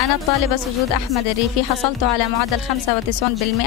أنا الطالبة سجود أحمد الريفي حصلت على معدل 95%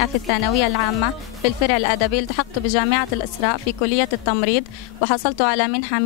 في الثانوية العامة في الفرع الأدبي. التحقت بجامعة الإسراء في كلية التمريض وحصلت على منحة 100%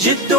جد